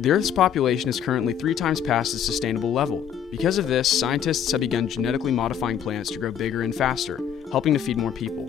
The Earth's population is currently three times past its sustainable level. Because of this, scientists have begun genetically modifying plants to grow bigger and faster, helping to feed more people.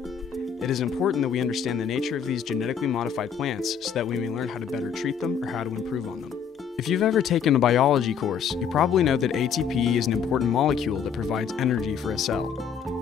It is important that we understand the nature of these genetically modified plants so that we may learn how to better treat them or how to improve on them. If you've ever taken a biology course, you probably know that ATP is an important molecule that provides energy for a cell.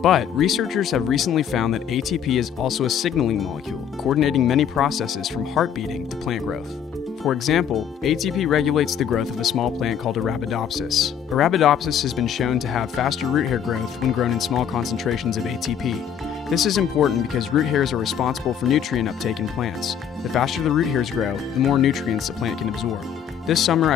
But researchers have recently found that ATP is also a signaling molecule, coordinating many processes from heart beating to plant growth. For example, ATP regulates the growth of a small plant called Arabidopsis. Arabidopsis has been shown to have faster root hair growth when grown in small concentrations of ATP. This is important because root hairs are responsible for nutrient uptake in plants. The faster the root hairs grow, the more nutrients the plant can absorb. This summer, I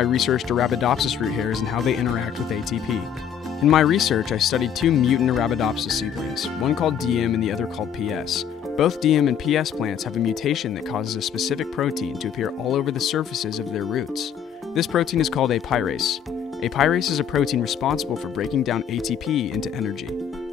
researched Arabidopsis root hairs and how they interact with ATP. In my research, I studied two mutant Arabidopsis seedlings, one called DM and the other called PS. Both DM and PS plants have a mutation that causes a specific protein to appear all over the surfaces of their roots. This protein is called apyrase. A pyrase is a protein responsible for breaking down ATP into energy.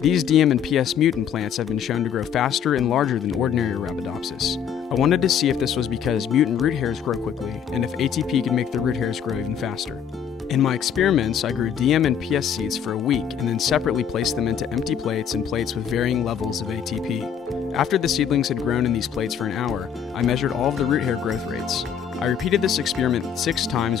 These DM and PS mutant plants have been shown to grow faster and larger than ordinary Arabidopsis. I wanted to see if this was because mutant root hairs grow quickly and if ATP could make the root hairs grow even faster. In my experiments, I grew DM and PS seeds for a week and then separately placed them into empty plates and plates with varying levels of ATP. After the seedlings had grown in these plates for an hour, I measured all of the root hair growth rates. I repeated this experiment six times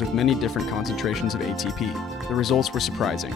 with many different concentrations of ATP. The results were surprising.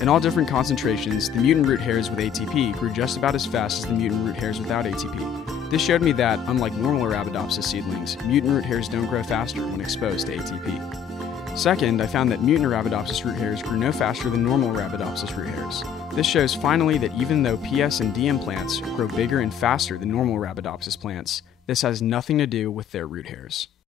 In all different concentrations, the mutant root hairs with ATP grew just about as fast as the mutant root hairs without ATP. This showed me that, unlike normal Arabidopsis seedlings, mutant root hairs don't grow faster when exposed to ATP. Second, I found that mutant Arabidopsis root hairs grew no faster than normal Arabidopsis root hairs. This shows finally that even though PS and DM plants grow bigger and faster than normal Arabidopsis plants, this has nothing to do with their root hairs.